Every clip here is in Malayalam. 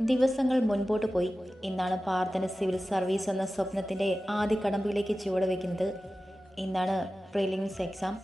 ദിവസങ്ങൾ മുൻപോട്ട് പോയി. ഇന്നാണ് പാർത്ഥന സിവിൽ സർവീസ് എന്ന സ്വപ്നത്തിന്റെ ആദ്യ കടമ്പിലേക്ക് ചുവട് വയ്ക്കുന്നത്. ഇന്നാണ് പ്രിലിംസ് എക്സാം.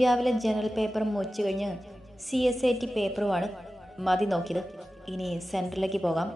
രാവിലെ ജനറൽ പേപ്പറും കഴിഞ്ഞ് സി എസ് ഐ ടി പേപ്പറുമാണ് മതി നോക്കിയത്. ഇനി സെന്ററിലേക്ക് പോകാം.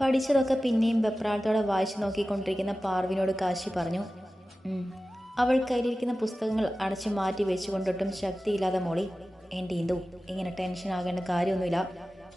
പഠിച്ചതൊക്കെ പിന്നെയും വെപ്രാളത്തോടെ വായിച്ചു നോക്കിക്കൊണ്ടിരിക്കുന്ന പാർവിനോട് കാശി പറഞ്ഞു. അവൾ കയ്യിലിരിക്കുന്ന പുസ്തകങ്ങൾ അടച്ചു മാറ്റി വെച്ചുകൊണ്ടിട്ടും ശക്തിയില്ലാതെ മോളി എന്റെ ഇന്ദു ഇങ്ങനെ ടെൻഷൻ ആകേണ്ട കാര്യമൊന്നുമില്ല.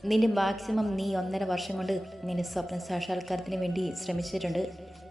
നിന്റെ മാക്സിമം നീ ഒന്നര വർഷം കൊണ്ട് നിന്റെ സ്വപ്ന സാക്ഷാത്കാരത്തിന് വേണ്ടി ശ്രമിച്ചിട്ടുണ്ട്.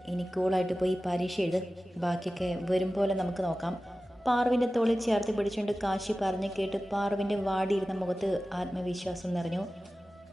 ഇനി കൂളായിട്ട് പോയി പരീക്ഷ എഴുത്. ബാക്കിയൊക്കെ വരും പോലെ നമുക്ക് നോക്കാം. പാർവിന്റെ തോളിൽ ചേർത്ത് പിടിച്ചുകൊണ്ട് കാശി പറഞ്ഞു കേട്ട് പാർവിന്റെ വാടിയിരുന്ന മുഖത്ത് ആത്മവിശ്വാസം നിറഞ്ഞു.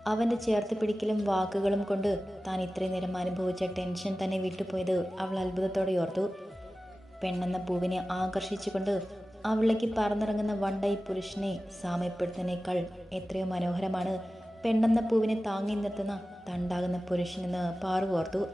അവന്റെ ചേർത്ത് പിടിക്കലും വാക്കുകളും കൊണ്ട് താൻ ഇത്രയും നേരം അനുഭവിച്ച ടെൻഷൻ തന്നെ വിട്ടുപോയത് അവൾ അത്ഭുതത്തോടെ ഓർത്തു. പെണ്ണെന്ന പൂവിനെ ആകർഷിച്ചുകൊണ്ട് അവളിലേക്ക് പറന്നിറങ്ങുന്ന വണ്ടൈ പുരുഷനെ സാമ്യപ്പെടുത്തുന്നതിനേക്കാൾ എത്രയോ മനോഹരമാണ് പെണ്ണെന്ന പൂവിനെ താങ്ങി നിർത്തുന്ന തണ്ടാകുന്ന പുരുഷനെന്ന് പാറു ഓർത്തു.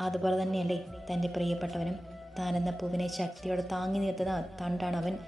അതുപോലെ തന്നെയല്ലേ തന്റെ പ്രിയപ്പെട്ടവനും താനെന്ന പൂവിനെ ശക്തിയോടെ താങ്ങി നിർത്തുന്ന തണ്ടാണ് അവൻ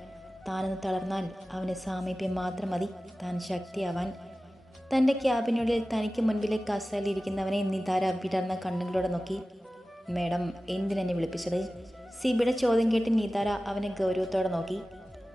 താനെന്ന് തളർന്നാൽ അവന് സാമീപ്യം മാത്രം മതി. താൻ ശക്തിയാവാൻ. തന്റെ ക്യാബിനുള്ളിൽ തനിക്ക് മുൻപിലെ കസലിരിക്കുന്നവനെ നിതാര വിടർന്ന കണ്ണുകളോടെ നോക്കി. മേഡം എന്തിനെന്നെ വിളിപ്പിച്ചത്? സിബിയുടെ ചോദ്യം കേട്ട് നിതാര അവനെ ഗൗരവത്തോടെ നോക്കി.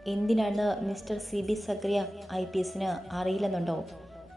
എന്തിനാണ് mister C B Sakariya I P എസിന് അറിയില്ലെന്നുണ്ടോ?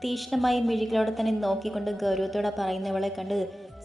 തീക്ഷ്ണമായ മിഴികളോടെ തന്നെ നോക്കിക്കൊണ്ട് ഗൗരവത്തോടെ പറയുന്നവളെ കണ്ട്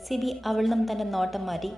സിബി അവളിനും നിന്നും തന്റെ നോട്ടം മാറ്റി.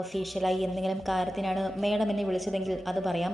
ഒഫീഷ്യലായി എന്തെങ്കിലും കാര്യത്തിനാണ് മേഡം എന്നെ വിളിച്ചതെങ്കിൽ അത് പറയാം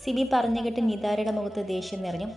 സിബി പറഞ്ഞു കേട്ട് നിതാരയുടെ മുഖത്ത് ദേഷ്യം നിറഞ്ഞു.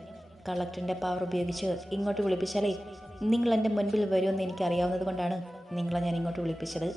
കളക്ടറിന്റെ പവർ ഉപയോഗിച്ച് ഇങ്ങോട്ട് വിളിപ്പിച്ചാലേ നിങ്ങൾ എന്റെ മുൻപിൽ വരുമെന്ന് എനിക്കറിയാവുന്നത് കൊണ്ടാണ് നിങ്ങളെ ഞാൻ ഇങ്ങോട്ട് വിളിപ്പിച്ചത്.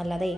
അല്ലാതെ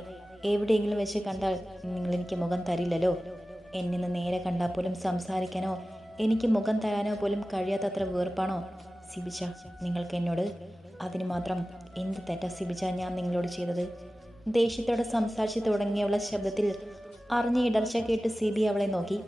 എവിടെയെങ്കിലും വെച്ച് കണ്ടാൽ നിങ്ങൾ എനിക്ക് മുഖം തരില്ലല്ലോ. എന്നിന്ന് നേരെ കണ്ടാൽ പോലും സംസാരിക്കാനോ എനിക്ക് മുഖം തരാനോ പോലും കഴിയാത്തത്ര വേർപ്പാണോ സിബിച്ച നിങ്ങൾക്ക് എന്നോട് അതിന് മാത്രം എന്ത് തെറ്റാ സിബിച്ച ഞാൻ നിങ്ങളോട് ചെയ്തത്? ദേഷ്യത്തോടെ സംസാരിച്ചു തുടങ്ങിയവളെ ശബ്ദത്തിൽ അറിഞ്ഞ ഇടർച്ച കേട്ട് സിബി അവളെ നോക്കി.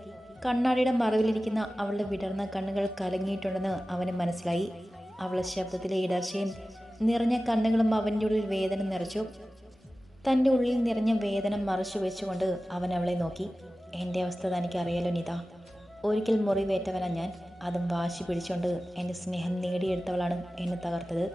കണ്ണാടിയുടെ മറവിലിരിക്കുന്ന അവളുടെ വിടർന്ന കണ്ണുകൾ കലങ്ങിയിട്ടുണ്ടെന്ന് അവന് മനസ്സിലായി. അവളെ ശബ്ദത്തിലെ ഇടർച്ചയും നിറഞ്ഞ കണ്ണുകളും അവന്റെ ഉള്ളിൽ വേദന നിറച്ചു. തന്റെ ഉള്ളിൽ നിറഞ്ഞ വേദന മറച്ചു വെച്ചുകൊണ്ട് അവൻ അവളെ നോക്കി. എന്റെ അവസ്ഥ തനിക്കറിയാലോ നിത. ഒരിക്കൽ മുറിവേറ്റവനാ ഞാൻ. അതും വാശി പിടിച്ചുകൊണ്ട് എന്റെ സ്നേഹം നേടിയെടുത്തവളാണ് എന്നെ തകർത്തത്.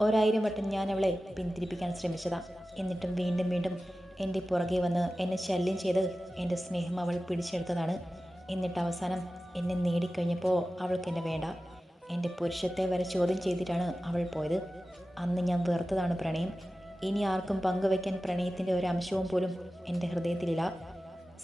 ഒരായിരം വട്ടം ഞാൻ അവളെ പിന്തിരിപ്പിക്കാൻ ശ്രമിച്ചതാ. എന്നിട്ടും വീണ്ടും വീണ്ടും എന്റെ പുറകെ വന്ന് എന്നെ ശല്യം ചെയ്ത് എന്റെ സ്നേഹം അവൾ പിടിച്ചെടുത്തതാണ്. എന്നിട്ട് അവസാനം എന്നെ നേടിക്കഴിഞ്ഞപ്പോൾ അവൾക്ക് എന്നെ വേണ്ട. എന്റെ പുരുഷത്തെ വരെ ചോദ്യം ചെയ്തിട്ടാണ് അവൾ പോയത്. അന്ന് ഞാൻ വെറുത്തതാണ് പ്രണയം. ഇനി ആർക്കും പങ്കുവയ്ക്കാൻ പ്രണയത്തിന്റെ ഒരു അംശവും പോലും എന്റെ ഹൃദയത്തിലില്ല.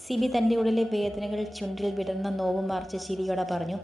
സിബി തന്റെ ഉള്ളിലെ വേദനകൾ ചുണ്ടിൽ വിടർന്ന നോവും മറച്ച ചിരിയോടെ പറഞ്ഞു.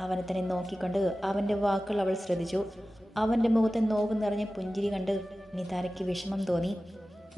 അവനെ തന്നെ നോക്കിക്കൊണ്ട് അവന്റെ വാക്കുകൾ അവൾ ശ്രദ്ധിച്ചു. അവന്റെ മുഖത്തെ നോവ് നിറഞ്ഞ പുഞ്ചിരി കണ്ട് നിതാരയ്ക്ക് വിഷമം തോന്നി.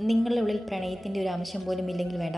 നിങ്ങളുടെ ഉള്ളിൽ പ്രണയത്തിന്റെ ഒരു അംശം പോലും ഇല്ലെങ്കിൽ വേണ്ട.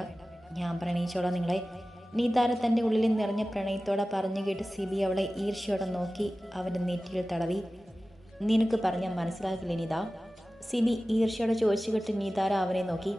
ഞാൻ പ്രണയിച്ചോളാം നിങ്ങളെ. നിതാര തന്റെ ഉള്ളിൽ നിറഞ്ഞ പ്രണയത്തോടെ പറഞ്ഞു കേട്ട് സിബി അവളെ ഈർഷ്യയോടെ നോക്കി അവന്റെ നെറ്റിയിൽ തടവി. നിനക്ക് പറഞ്ഞാൽ മനസ്സിലാക്കില്ല നിത? സിബി ഈർഷ്യയോടെ ചോദിച്ചു കേട്ട് നീതാര അവനെ നോക്കി.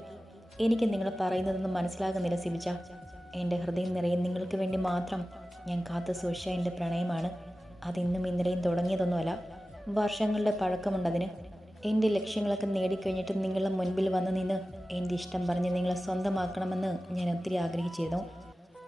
എനിക്ക് നിങ്ങൾ പറയുന്നതൊന്നും മനസ്സിലാകുന്നില്ല സിബിച്ച. എന്റെ ഹൃദയം നിറയെ നിങ്ങൾക്ക് വേണ്ടി മാത്രം ഞാൻ കാത്തു സൂക്ഷിച്ച എന്റെ പ്രണയമാണ്. അതിന്നും ഇന്നലെയും തുടങ്ങിയതൊന്നുമല്ല. വർഷങ്ങളുടെ പഴക്കമുണ്ടതിന്. എന്റെ ലക്ഷ്യങ്ങളൊക്കെ നേടിക്കഴിഞ്ഞിട്ട് നിങ്ങളുടെ മുൻപിൽ വന്ന് നിന്ന് എന്റെ ഇഷ്ടം പറഞ്ഞ് നിങ്ങളെ സ്വന്തമാക്കണമെന്ന് ഞാൻ ഒത്തിരി ആഗ്രഹിച്ചിരുന്നു.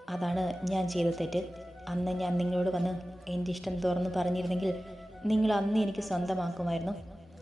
അതാണ് ഞാൻ ചെയ്ത തെറ്റ്. അന്ന് ഞാൻ നിങ്ങളോട് വന്ന് എന്റെ ഇഷ്ടം തുറന്ന് പറഞ്ഞിരുന്നെങ്കിൽ നിങ്ങൾ അന്ന് എനിക്ക് സ്വന്തമാക്കുമായിരുന്നു.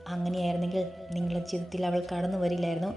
അങ്ങനെയായിരുന്നെങ്കിൽ നിങ്ങളുടെ ജീവിതത്തിൽ അവൾ കടന്നു വരില്ലായിരുന്നു.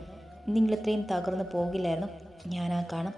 നിങ്ങളിത്രയും തകർന്നു പോകില്ലായിരുന്നു. ഞാനാ കാണും.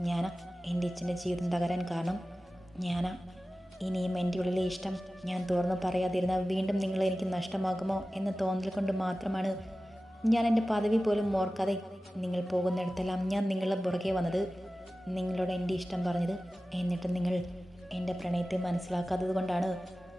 ഞാനാ എന്റെ അച്ഛന്റെ ജീവിതം തകരാൻ കാരണം. ഞാനാ. ഇനിയും എന്റെ ഉള്ളിലെ ഇഷ്ടം ഞാൻ തുറന്നു പറയാതിരുന്നാൽ വീണ്ടും നിങ്ങൾ എനിക്ക് നഷ്ടമാകുമോ എന്ന തോന്നൽ കൊണ്ട് മാത്രമാണ് ഞാൻ എന്റെ പദവി പോലും ഓർക്കാതെ നിങ്ങൾ പോകുന്നിടത്തെല്ലാം ഞാൻ നിങ്ങളുടെ പുറകെ വന്നത്. നിങ്ങളോട് എന്റെ ഇഷ്ടം പറഞ്ഞത് എന്നിട്ട് നിങ്ങൾ എന്റെ പ്രണയത്തെ മനസ്സിലാക്കാത്തത് കൊണ്ടാണ്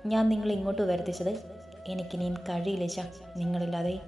ഞാൻ നിങ്ങളെ ഇങ്ങോട്ട് വരുത്തിച്ചത്. എനിക്കിനിയും കഴിയില്ല ച നിങ്ങളില്ലാതെ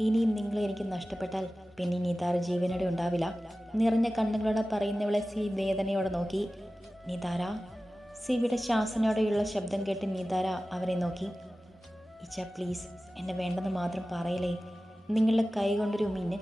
ഇനിയും നിങ്ങളെ എനിക്ക് നഷ്ടപ്പെട്ടാൽ പിന്നെ നിതാര ജീവനോടെ ഉണ്ടാവില്ല. നിറഞ്ഞ കണ്ണുകളോടെ പറയുന്നവളെ സി വേദനയോടെ നോക്കി. നിതാര സിവിയുടെ ശാസനയോടെയുള്ള ശബ്ദം കേട്ട് നിതാര അവരെ നോക്കി. ഇച്ച പ്ലീസ് എന്നെ വേണ്ടെന്ന് മാത്രം പറയലേ. നിങ്ങളുടെ കൈ കൊണ്ടൊരു മിന്ന്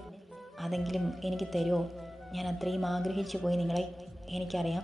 അതെങ്കിലും എനിക്ക് തരുമോ ഞാൻ അത്രയും ആഗ്രഹിച്ചു പോയി നിങ്ങളെ. എനിക്കറിയാം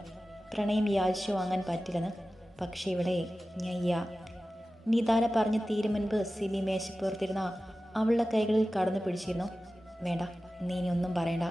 പ്രണയം യാചിച്ചു വാങ്ങാൻ പറ്റില്ലെന്ന്. പക്ഷേ ഇവിടെ നീതാര നിതാര പറഞ്ഞ് തീരും മുൻപ് സിബി മേശപ്പുറത്തിരുന്ന അവളുടെ കൈകളിൽ കടന്നു പിടിച്ചിരുന്നു. വേണ്ട നീ ഇനി ഒന്നും പറയണ്ട.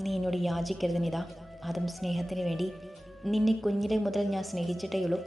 നീ എന്നോട് യാചിക്കരുത് നിത. അതും സ്നേഹത്തിന് വേണ്ടി. നിന്നെ കുഞ്ഞിലെ മുതൽ ഞാൻ സ്നേഹിച്ചിട്ടേയുള്ളൂ.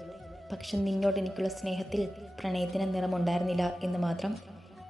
പക്ഷെ നിന്നോട് എനിക്കുള്ള സ്നേഹത്തിൽ പ്രണയത്തിന് നിറമുണ്ടായിരുന്നില്ല എന്ന് മാത്രം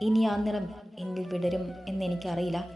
ഇനി ആ നിറം എന്നിൽ വിടരും എന്ന് എനിക്കറിയില്ല.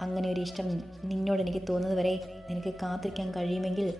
അങ്ങനെ ഒരു ഇഷ്ടം നിന്നോട് എനിക്ക് തോന്നുന്നതുവരെ നിനക്ക് കാത്തിരിക്കാൻ കഴിയുമെങ്കിൽ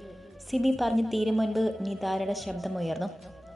സിബി പറഞ്ഞ് തീരും മുൻപ് നിതാരയുടെ ശബ്ദമുയർന്നു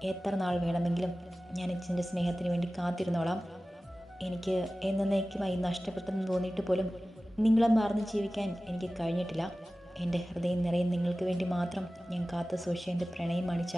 എത്ര നാൾ വേണമെങ്കിലും ഞാൻ അച്ഛന്റെ സ്നേഹത്തിന് വേണ്ടി കാത്തിരുന്നോളാം. എനിക്ക് എന്നേക്കുമായി നഷ്ടപ്പെട്ടെന്ന് തോന്നിയിട്ട് പോലും നിങ്ങളെ മറന്ന് ജീവിക്കാൻ എനിക്ക് കഴിഞ്ഞിട്ടില്ല. എന്റെ ഹൃദയം നിറയെ നിങ്ങൾക്ക് വേണ്ടി മാത്രം ഞാൻ കാത്തു സൂക്ഷിച്ച എന്റെ പ്രണയം അണിച്ച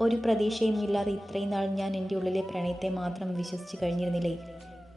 ഒരു പ്രതീക്ഷയും ഇല്ലാതെ ഇത്രയും നാൾ ഞാൻ എന്റെ ഉള്ളിലെ പ്രണയത്തെ മാത്രം വിശ്വസിച്ച് കഴിഞ്ഞിരുന്നില്ലേ?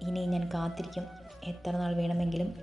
ഇനി ഞാൻ കാത്തിരിക്കും. എത്ര നാൾ വേണമെങ്കിലും.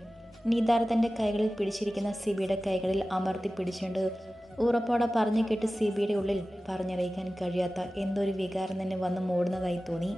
നീതാർ തന്റെ കൈകളിൽ പിടിച്ചിരിക്കുന്ന സിബിയുടെ കൈകളിൽ അമർത്തി പിടിച്ചുകൊണ്ട് ഉറപ്പോടെ പറഞ്ഞു കേട്ട് സിബിയുടെ ഉള്ളിൽ പറഞ്ഞറിയിക്കാൻ കഴിയാത്ത എന്തൊരു വികാരം തന്നെ വന്ന് മൂടുന്നതായി തോന്നി.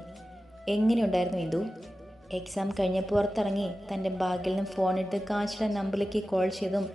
എങ്ങനെയുണ്ടായിരുന്നു ഇതു എക്സാം കഴിഞ്ഞ് പുറത്തിറങ്ങി തന്റെ ബാഗിൽ നിന്ന് ഫോണിട്ട് കാശിയുടെ നമ്പറിലേക്ക് കോൾ ചെയ്തും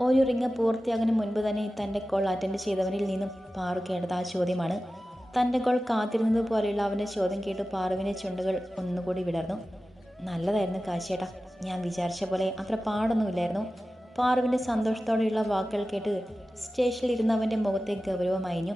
ഒരു റിങ് പൂർത്തിയാകുന്നതിന് മുൻപ് തന്നെ തന്റെ കോൾ അറ്റൻഡ് ചെയ്തവനിൽ നിന്നും പാറു കേട്ടത് ആ ചോദ്യമാണ്. തന്റെ കോൾ കാത്തിരുന്നത് പോലെയുള്ള അവന്റെ ചോദ്യം കേട്ട് പാറുവിന്റെ ചുണ്ടുകൾ ഒന്നുകൂടി വിടർന്നു. നല്ലതായിരുന്നു കാശിയേട്ടാ. ഞാൻ വിചാരിച്ച പോലെ അത്ര പാടൊന്നുമില്ലായിരുന്നു. പാറുവിന്റെ സന്തോഷത്തോടെയുള്ള വാക്കുകൾ കേട്ട് സ്റ്റേഷനിൽ ഇരുന്നവന്റെ മുഖത്തെ ഗൗരവം അയഞ്ഞു.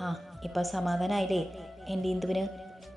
ആ ഇപ്പം സമാധാനമായില്ലേ എന്റെ ഇന്ദുവിന്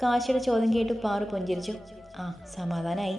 കാശിയുടെ ചോദ്യം കേട്ട് പാറു പുഞ്ചിരിച്ചു. ആ സമാധാനമായി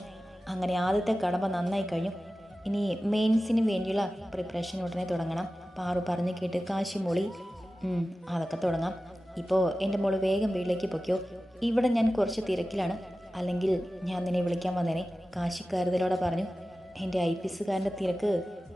അങ്ങനെ ആദ്യത്തെ കടമ്പ നന്നായി കഴിഞ്ഞു. ഇനി മെയിൻസിന് വേണ്ടിയുള്ള പ്രിപ്പറേഷൻ ഉടനെ തുടങ്ങണം. പാറു പറഞ്ഞു കേട്ട് കാശി മൊളി "ഉം, അതൊക്കെ തുടങ്ങാം. ഇപ്പോൾ എന്റെ മോൾ വേഗം വീട്ടിലേക്ക് പൊയ്ക്കോ. ഇവിടെ ഞാൻ കുറച്ച് തിരക്കിലാണ്. അല്ലെങ്കിൽ ഞാൻ നിന്നെ വിളിക്കാൻ വന്നേനെ. കാശി കരുതലോടെ പറഞ്ഞു എന്റെ ഐ പി എസ്സുകാരന്റെ തിരക്ക്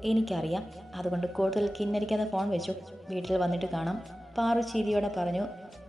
എനിക്കറിയാം. അതുകൊണ്ട് കൂടുതൽ കിന്നരിക്കാതെ ഫോൺ വെച്ചു. വീട്ടിൽ വന്നിട്ട് കാണാം. പാറു ചിരിയോടെ പറഞ്ഞു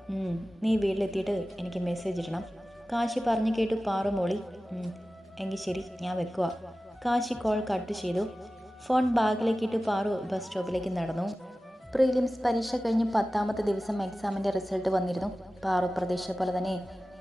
"ഉം, നീ വീട്ടിലെത്തിയിട്ട് എനിക്ക് മെസ്സേജ് ഇടണം. കാശി പറഞ്ഞു കേട്ടു പാറു മോളി "ഉം, എങ്കിൽ ശരി ഞാൻ വെക്കുക കാശി കോൾ കട്ട് ചെയ്തു. ഫോൺ ബാഗിലേക്കിട്ട് പാറു ബസ് സ്റ്റോപ്പിലേക്ക് നടന്നു. പ്രീലിംസ് പരീക്ഷ കഴിഞ്ഞ് പത്താമത്തെ ദിവസം എക്സാമിന്റെ റിസൾട്ട് വന്നിരുന്നു. പാറു പ്രതീക്ഷ പോലെ തന്നെ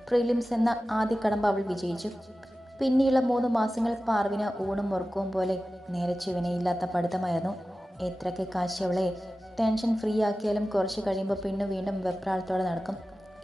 പ്രീലിംസ് എന്ന ആദ്യ കടമ്പ അവൾ വിജയിച്ചു. പിന്നെയുള്ള മൂന്ന് മാസങ്ങൾ പാർവിന് ഊണും ഉറക്കവും പോലെ നേരെ ചുവനയില്ലാത്ത പഠിത്തമായിരുന്നു. എത്രയൊക്കെ കാശി അവളെ ടെൻഷൻ ഫ്രീ ആക്കിയാലും കുറച്ച് കഴിയുമ്പോൾ പിന്നെ വീണ്ടും വെപ്രാളത്തോടെ നടക്കും.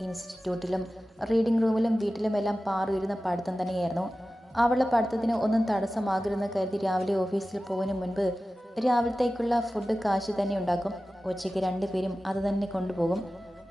ഇൻസ്റ്റിറ്റ്യൂട്ടിലും റീഡിംഗ് റൂമിലും വീട്ടിലുമെല്ലാം പാറു ഇരുന്ന പഠിത്തം തന്നെയായിരുന്നു. അവളുടെ പഠിത്തത്തിന് ഒന്നും തടസ്സമാകരുതെന്ന് കരുതി രാവിലെ ഓഫീസിൽ പോകുന്നതിന് മുൻപ് രാവിലത്തേക്കുള്ള ഫുഡ് കാശ് തന്നെ ഉണ്ടാക്കും. ഉച്ചയ്ക്ക് രണ്ടുപേരും അത് തന്നെ കൊണ്ടുപോകും.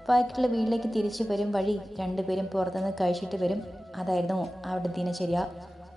വൈകിട്ടുള്ള വീട്ടിലേക്ക് തിരിച്ചു വരും വഴി രണ്ടുപേരും പുറത്തുനിന്ന് കഴിച്ചിട്ട് വരും. അതായിരുന്നു അവരുടെ ദിനചര്യ.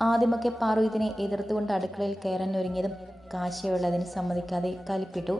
ആദ്യമൊക്കെ പാറു ഇതിനെ എതിർത്തുകൊണ്ട് അടുക്കളയിൽ കയറാൻ ഒരുങ്ങിയതും കാശയുള്ളതിന് സമ്മതിക്കാതെ കലിപ്പിട്ടു.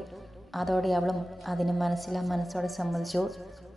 അതോടെ അവളും അതിന് മനസ്സിലാ മനസ്സോടെ സമ്മതിച്ചു.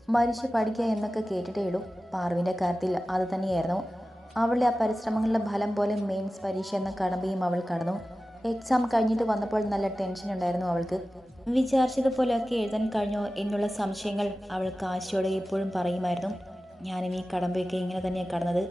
മരിച്ചു പഠിക്കുക എന്നൊക്കെ കേട്ടിട്ടേ ഉള്ളൂ. പാറുവിന്റെ കാര്യത്തിൽ അത് തന്നെയായിരുന്നു. അവളുടെ ആ പരിശ്രമങ്ങളുടെ ഫലം പോലെ മെയിൻസ് പരീക്ഷ എന്ന കടമ്പയും അവൾ കടന്നു. എക്സാം കഴിഞ്ഞിട്ട് വന്നപ്പോൾ നല്ല ടെൻഷൻ ഉണ്ടായിരുന്നു അവൾക്ക്. വിചാരിച്ചതുപോലെയൊക്കെ എഴുതാൻ കഴിഞ്ഞോ എന്നുള്ള സംശയങ്ങൾ അവൾ കാശിയോട് എപ്പോഴും പറയുമായിരുന്നു. ഞാനും ഈ കടമ്പയൊക്കെ ഇങ്ങനെ തന്നെയാണ് കടന്നത്.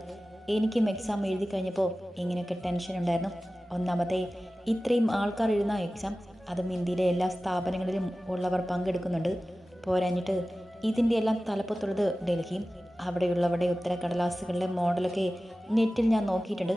എനിക്കും എക്സാം എഴുതി കഴിഞ്ഞപ്പോൾ ഇങ്ങനെയൊക്കെ ടെൻഷൻ ഉണ്ടായിരുന്നു. ഒന്നാമത്തെ ഇത്രയും ആൾക്കാർ എഴുതുന്ന എക്സാം അതും ഇന്ത്യയിലെ എല്ലാ സ്ഥാപനങ്ങളിലും ഉള്ളവർ പങ്കെടുക്കുന്നുണ്ട്. പോരാഞ്ഞിട്ട് ഇതിന്റെ എല്ലാം തലപ്പത്തുള്ളത് ഡൽഹിയും. അവിടെയുള്ളവരുടെ ഉത്തരക്കടലാസുകളിലെ മോഡലൊക്കെ നെറ്റിൽ ഞാൻ നോക്കിയിട്ടുണ്ട്.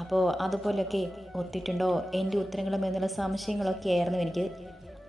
അപ്പോൾ അതുപോലെയൊക്കെ ഒത്തിട്ടുണ്ടോ? എന്റെ ഉത്തരങ്ങളും എന്നുള്ള സംശയങ്ങളൊക്കെ ആയിരുന്നു എനിക്ക്.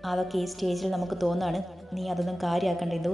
അതൊക്കെ ഈ സ്റ്റേജിൽ നമുക്ക് തോന്നാണ്. നീ അതൊന്നും കാര്യമാക്കേണ്ടതു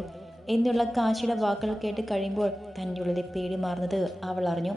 എന്നുള്ള കാശിയുടെ വാക്കുകൾ കേട്ട് കഴിയുമ്പോൾ തന്റെ ഉള്ളിലെ പേടി മാറുന്നത് അവൾ അറിഞ്ഞു.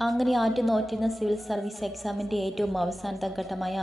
അങ്ങനെ ആറ്റു നോറ്റിരുന്ന സിവിൽ സർവീസ് എക്സാമിന്റെ ഏറ്റവും അവസാനത്തെ ഘട്ടമായ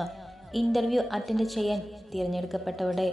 ഇന്റർവ്യൂ അറ്റൻഡ് ചെയ്യാൻ തിരഞ്ഞെടുക്കപ്പെട്ടവരുടെ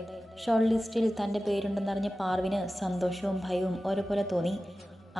ഷോർട്ട് ലിസ്റ്റിൽ തന്റെ പേരുണ്ടെന്നറിഞ്ഞ പാർവിന് സന്തോഷവും ഭയവും ഒരുപോലെ തോന്നി.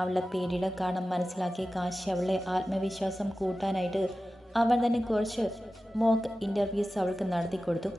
അവളുടെ പേടിയുടെ കാരണം മനസ്സിലാക്കിയ കാശി അവളെ ആത്മവിശ്വാസം കൂട്ടാനായിട്ട് അവൻ തന്നെ കുറച്ച് മോക്ക് ഇന്റർവ്യൂസ് അവൾക്ക് നടത്തി കൊടുത്തു.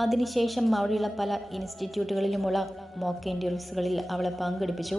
അതിനുശേഷം അവിടെയുള്ള പല ഇൻസ്റ്റിറ്റ്യൂട്ടുകളിലുമുള്ള മോക്ക് ഇന്റർവ്യൂസുകളിൽ അവളെ പങ്കെടുപ്പിച്ചു.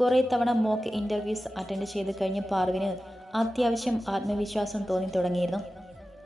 കുറേ തവണ മോക്ക് ഇന്റർവ്യൂസ് അറ്റൻഡ് ചെയ്ത് കഴിഞ്ഞ പാർവിന് അത്യാവശ്യം ആത്മവിശ്വാസം തോന്നി തുടങ്ങിയിരുന്നു.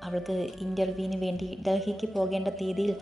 അവൾക്ക് ഇന്റർവ്യൂവിന് വേണ്ടി ഡൽഹിക്ക് പോകേണ്ട തീയതിയിൽ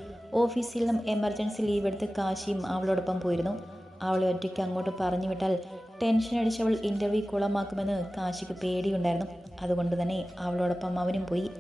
ഓഫീസിൽ നിന്നും എമർജൻസി ലീവ് എടുത്ത് കാശിയും അവളോടൊപ്പം പോയിരുന്നു. അവളെ ഒറ്റയ്ക്ക് അങ്ങോട്ട് പറഞ്ഞു വിട്ടാൽ ടെൻഷൻ അടിച്ചവൾ ഇന്റർവ്യൂ കുളമാക്കുമെന്ന് കാശിക്ക് പേടിയുണ്ടായിരുന്നു. അതുകൊണ്ട് തന്നെ അവളോടൊപ്പം അവനും പോയി.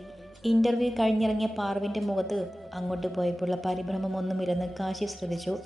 ഇന്റർവ്യൂ കഴിഞ്ഞിറങ്ങിയ പാർവിന്റെ മുഖത്ത് അങ്ങോട്ട് പോയപ്പോഴുള്ള പരിഭ്രമമൊന്നുമില്ലെന്ന് കാശി ശ്രദ്ധിച്ചു.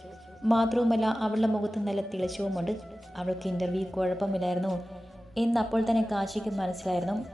മാത്രവുമല്ല അവളുടെ മുഖത്ത് നല്ല തിളച്ചവുമുണ്ട്. അവൾക്ക് ഇന്റർവ്യൂ കുഴപ്പമില്ലായിരുന്നു. എന്നപ്പോൾ തന്നെ കാശിക്ക് മനസ്സിലായിരുന്നു.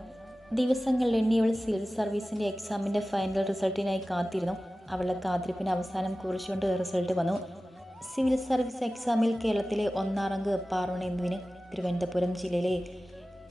ദിവസങ്ങൾ എണ്ണിയവൾ സിവിൽ സർവീസിന്റെ എക്സാമിന്റെ ഫൈനൽ റിസൾട്ടിനായി കാത്തിരുന്നു. അവളുടെ കാത്തിരിപ്പിന് അവസാനം കുറിച്ചുകൊണ്ട് റിസൾട്ട് വന്നു. സിവിൽ സർവീസ് എക്സാമിൽ കേരളത്തിലെ ഒന്നാം റാങ്ക് പാർവണേന്ദുവിന് തിരുവനന്തപുരം ജില്ലയിലെ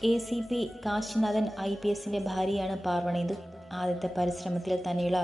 A C P Kashinathan I P എസിന്റെ ഭാര്യയാണ് പാർവണേന്ദു. ആദ്യത്തെ പരിശ്രമത്തിൽ തന്നെയുള്ള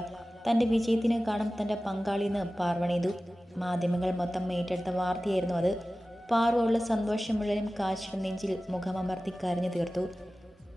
തന്റെ വിജയത്തിന് കാണും തന്റെ പങ്കാളിയെന്ന് പാർവണേന്ദു. മാധ്യമങ്ങൾ മൊത്തം ഏറ്റെടുത്ത വാർത്തയായിരുന്നു അത്. പാർവുള്ള സന്തോഷം മുഴുവനും കാശിയുടെ നെഞ്ചിൽ മുഖമമർത്തി കരഞ്ഞു തീർത്തു.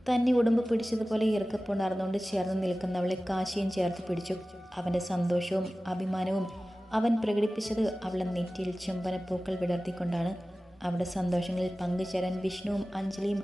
തന്നെ ഉടുമ്പ് പിടിച്ചതുപോലെ ഇറക്കപ്പുണർന്നുകൊണ്ട് ചേർന്ന് നിൽക്കുന്നവളെ കാശിയും ചേർത്ത് പിടിച്ചു. അവന്റെ സന്തോഷവും അഭിമാനവും അവൻ പ്രകടിപ്പിച്ചത് അവളെ നെറ്റിയിൽ ചുംബനപ്പൂക്കൾ വിടർത്തിക്കൊണ്ടാണ്. അവിടെ സന്തോഷങ്ങളിൽ പങ്കുചേരാൻ വിഷ്ണുവും അഞ്ജലിയും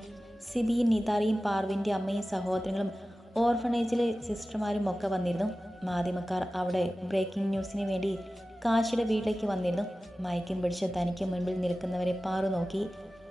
സിബിയും നിതാറിയും പാർവിന്റെ അമ്മയും സഹോദരങ്ങളും ഓർഫണേജിലെ സിസ്റ്റർമാരും ഒക്കെ വന്നിരുന്നു. മാധ്യമക്കാർ അവിടെ ബ്രേക്കിംഗ് ന്യൂസിന് വേണ്ടി കാശിയുടെ വീട്ടിലേക്ക് വന്നിരുന്നു. മയക്കും പിടിച്ച് തനിക്ക് മുൻപിൽ നിൽക്കുന്നവരെ പാറു നോക്കി.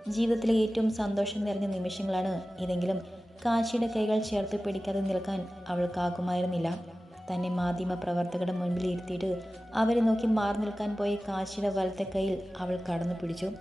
ജീവിതത്തിലെ ഏറ്റവും സന്തോഷം നിറഞ്ഞ നിമിഷങ്ങളാണ് ഇതെങ്കിലും. കാശിയുടെ കൈകൾ ചേർത്ത് പിടിക്കാതെ നിൽക്കാൻ അവൾക്കാകുമായിരുന്നില്ല തന്നെ മാധ്യമ പ്രവർത്തകരുടെ മുൻപിൽ ഇരുത്തിയിട്ട് അവരെ നോക്കി മാറി നിൽക്കാൻ പോയ കാശിയുടെ വലത്തെ കൈയിൽ അവൾ കടന്നു പിടിച്ചു.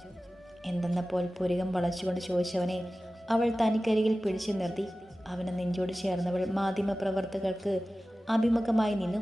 എന്തെന്നപ്പോൾ പുരികം വളച്ചുകൊണ്ട് ചോദിച്ചവനെ അവൾ തനിക്കരികിൽ പിടിച്ചു നിർത്തി. അവനെ നെഞ്ചോട് ചേർന്നവൾ മാധ്യമ പ്രവർത്തകർക്ക് അഭിമുഖമായി നിന്നു.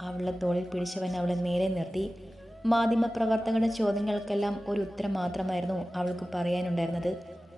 അവളുടെ തോളിൽ പിടിച്ചവൻ അവളെ നേരെ നിർത്തി. മാധ്യമ പ്രവർത്തകരുടെ ചോദ്യങ്ങൾക്കെല്ലാം ഒരു ഉത്തരം മാത്രമായിരുന്നു അവൾക്ക് പറയാനുണ്ടായിരുന്നത്.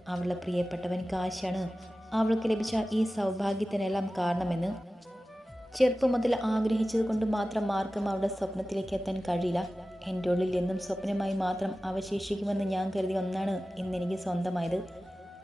അവളുടെ പ്രിയപ്പെട്ടവൻ കാശിയാണ്. അവൾക്ക് ലഭിച്ച ഈ സൗഭാഗ്യത്തിനെല്ലാം കാരണമെന്ന് ചെറുപ്പം മുതൽ ആഗ്രഹിച്ചത് കൊണ്ട് മാത്രം ആർക്കും അവിടെ സ്വപ്നത്തിലേക്ക് എത്താൻ കഴിയില്ല. എന്റെ ഉള്ളിൽ എന്നും സ്വപ്നമായി മാത്രം അവശേഷിക്കുമെന്ന് ഞാൻ കരുതിയ ഒന്നാണ് ഇന്നെനിക്ക് സ്വന്തമായത്.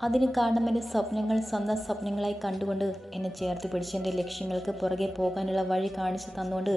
അതിന് കാരണം എന്റെ സ്വപ്നങ്ങൾ സ്വന്തം സ്വപ്നങ്ങളായി കണ്ടുകൊണ്ട് എന്നെ ചേർത്ത് പിടിച്ച് എന്റെ ലക്ഷ്യങ്ങൾക്ക് പുറകെ പോകാനുള്ള വഴി കാണിച്ചു തന്നുകൊണ്ട്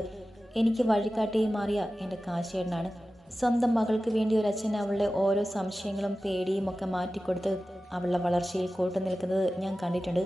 എനിക്ക് വഴികാട്ടിയായി മാറിയ എന്റെ കാശേടനാണ്. സ്വന്തം മകൾക്ക് വേണ്ടി ഒരു അച്ഛൻ അവളുടെ ഓരോ സംശയങ്ങളും പേടിയും ഒക്കെ മാറ്റിക്കൊടുത്ത് അവളുടെ വളർച്ചയിൽ കൂട്ടു നിൽക്കുന്നത് ഞാൻ കണ്ടിട്ടുണ്ട്.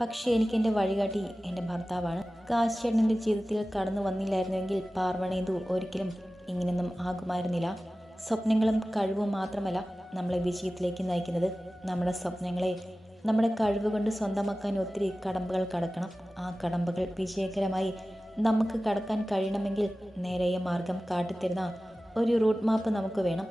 പക്ഷേ എനിക്ക് എന്റെ വഴികാട്ടി എന്റെ ഭർത്താവാണ്. കാശേട്ടൻ എന്റെ ജീവിതത്തിൽ കടന്നു വന്നില്ലായിരുന്നുവെങ്കിൽ പാർവണേന്ദു ഒരിക്കലും ഇങ്ങനെയൊന്നും ആകുമായിരുന്നില്ല. സ്വപ്നങ്ങളും കഴിവും മാത്രമല്ല നമ്മളെ വിജയത്തിലേക്ക് നയിക്കുന്നത്. നമ്മുടെ സ്വപ്നങ്ങളെ നമ്മുടെ കഴിവ് കൊണ്ട് സ്വന്തമാക്കാൻ ഒത്തിരി കടമ്പകൾ കടക്കണം. ആ കടമ്പകൾ വിജയകരമായി നമുക്ക് കടക്കാൻ കഴിയണമെങ്കിൽ നേരെയ മാർഗം കാട്ടിത്തരുന്ന ഒരു റൂട്ട് മാപ്പ് നമുക്ക് വേണം.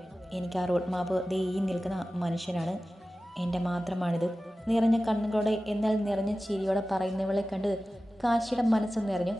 എനിക്ക് ആ റൂട്ട് മാപ്പ് ദേ ഈ നിൽക്കുന്ന മനുഷ്യനാണ്. എന്റെ മാത്രമാണിത്. നിറഞ്ഞ കണ്ണുകളോടെ എന്നാൽ നിറഞ്ഞ ചിരിയോടെ പറയുന്നവളെ കണ്ട് കാശിയുടെ മനസ്സ് നിറഞ്ഞു.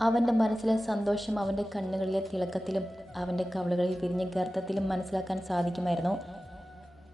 അവന്റെ മനസ്സിലെ സന്തോഷം അവന്റെ കണ്ണുകളിലെ തിളക്കത്തിലും അവന്റെ കവളുകളിൽ വിരിഞ്ഞ ഗർത്തത്തിലും മനസ്സിലാക്കാൻ സാധിക്കുമായിരുന്നു.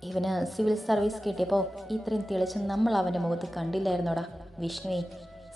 ഇവന് സിവിൽ സർവീസ് കിട്ടിയപ്പോൾ ഇത്രയും തിളച്ച് നമ്മൾ അവന്റെ മുഖത്ത് കണ്ടില്ലായിരുന്നോടാ വിഷ്ണുവേ.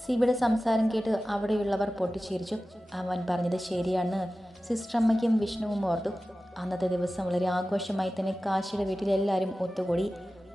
സിബിയുടെ സംസാരം കേട്ട് അവിടെയുള്ളവർ പൊട്ടിച്ചിരിച്ചു. അവൻ പറഞ്ഞത് ശരിയാണെന്ന് സിസ്റ്ററമ്മയ്ക്കും വിഷ്ണുവും ഓർത്തു. അന്നത്തെ ദിവസം വളരെ ആഘോഷമായി തന്നെ കാശിയുടെ വീട്ടിൽ എല്ലാവരും ഒത്തുകൂടി.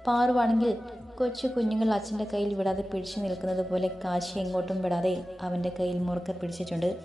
പാറുവാണെങ്കിൽ കൊച്ചു കുഞ്ഞുങ്ങൾ അച്ഛന്റെ കയ്യിൽ വിടാതെ പിടിച്ചു നിൽക്കുന്നത് പോലെ കാശി എങ്ങോട്ടും വിടാതെ അവന്റെ കയ്യിൽ മുറുക്കെ പിടിച്ചിട്ടുണ്ട്.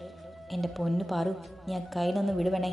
എന്റെ പൊന്നു പാറു ഞാൻ കയ്യിലൊന്ന് വിടുവണേ.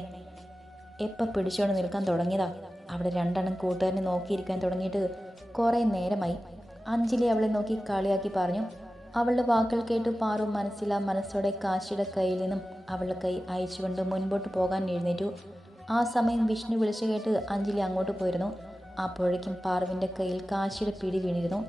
എപ്പോൾ പിടിച്ചോണ്ട് നിൽക്കാൻ തുടങ്ങിയതാ? അവിടെ രണ്ടെണ്ണം കൂട്ടുകാരനെ നോക്കിയിരിക്കാൻ തുടങ്ങിയിട്ട് കുറേ നേരമായി. അഞ്ജലി അവളെ നോക്കി കളിയാക്കി പറഞ്ഞു. അവളുടെ വാക്കുകൾ കേട്ട് പാറു മനസ്സിലാ മനസ്സോടെ കാശിയുടെ കയ്യിൽ നിന്നും അവളുടെ കൈ അയച്ചുകൊണ്ട് മുൻപോട്ട് പോകാൻ എഴുന്നേറ്റു. ആ സമയം വിഷ്ണു വിളിച്ചു കേട്ട് അഞ്ജലി അങ്ങോട്ട് പോയിരുന്നു. അപ്പോഴേക്കും പാർവിന്റെ കയ്യിൽ കാശിയുടെ പിടി വീണിരുന്നു.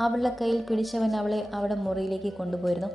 അവളുടെ കയ്യിൽ പിടിച്ചവൻ അവളെ അവിടെ മുറിയിലേക്ക് കൊണ്ടുപോയിരുന്നു.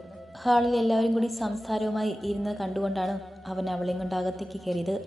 ഹാളിൽ എല്ലാവരും കൂടി സംസാരവുമായി ഇരുന്ന് കണ്ടുകൊണ്ടാണ് അവൻ അവളെ കൊണ്ട് അകത്തേക്ക് കയറിയത്.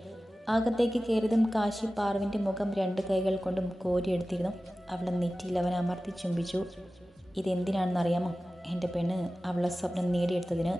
അകത്തേക്ക് കയറിയതും കാശി പാർവിന്റെ മുഖം രണ്ട് കൈകൾ കൊണ്ടും കോരിയെടുത്തിരുന്നു അവളെ നെറ്റിയിൽ അവൻ അമർത്തി ചുംബിച്ചു. ഇതെന്തിനാണെന്നറിയാമോ? എന്റെ പെണ്ണ് അവളെ സ്വപ്നം നേടിയെടുത്തതിന്.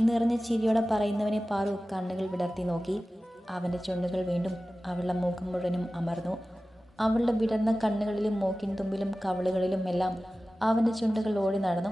നിറഞ്ഞ ചിരിയോടെ പറയുന്നവനെ പാറു കണ്ണുകൾ വിടർത്തി നോക്കി. അവന്റെ ചുണ്ടുകൾ വീണ്ടും അവളുടെ മുഖം മുഴുവനും അമർന്നു. അവളുടെ വിടർന്ന കണ്ണുകളിലും മൂക്കിൻ തുമ്പിലും കവളുകളിലും എല്ലാം അവന്റെ ചുണ്ടുകൾ ഓടി നടന്നു.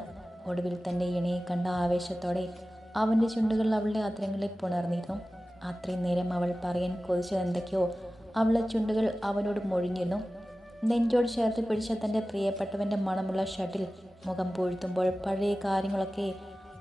ഒടുവിൽ തന്റെ ഇണയെ കണ്ട ആവേശത്തോടെ അവന്റെ ചുണ്ടുകൾ അവളുടെ അത്രങ്ങളിൽ പുണർന്നിരുന്നു. അത്രയും നേരം അവൾ പറയാൻ കൊതിച്ചത് എന്തൊക്കെയോ അവളുടെ ചുണ്ടുകൾ അവനോട് മൊഴിഞ്ഞിരുന്നു. നെഞ്ചോട് ചേർത്ത് പിടിച്ച തന്റെ പ്രിയപ്പെട്ടവന്റെ മണമുള്ള ഷട്ടിൽ മുഖം പൂഴ്ത്തുമ്പോൾ പഴയ കാര്യങ്ങളൊക്കെ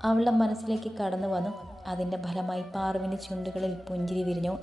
അവളുടെ മനസ്സിലേക്ക് കടന്നു വന്നു. അതിന്റെ ഫലമായി പാറുവിന്റെ ചുണ്ടുകളിൽ പുഞ്ചിരി വിരിഞ്ഞു.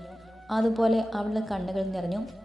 അതുപോലെ അവളുടെ കണ്ണുകൾ നിറഞ്ഞു.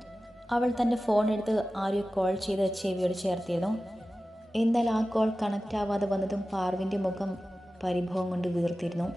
അവൾ തന്റെ ഫോൺ എടുത്ത് ആരെയോ കോൾ ചെയ്ത് ചെവിയോട് ചേർത്തിരുന്നു. എന്നാൽ ആ കോൾ കണക്റ്റ് ആവാതെ വന്നതും പാർവിന്റെ മുഖം പരിഭവം കൊണ്ട് വീർത്തിരുന്നു.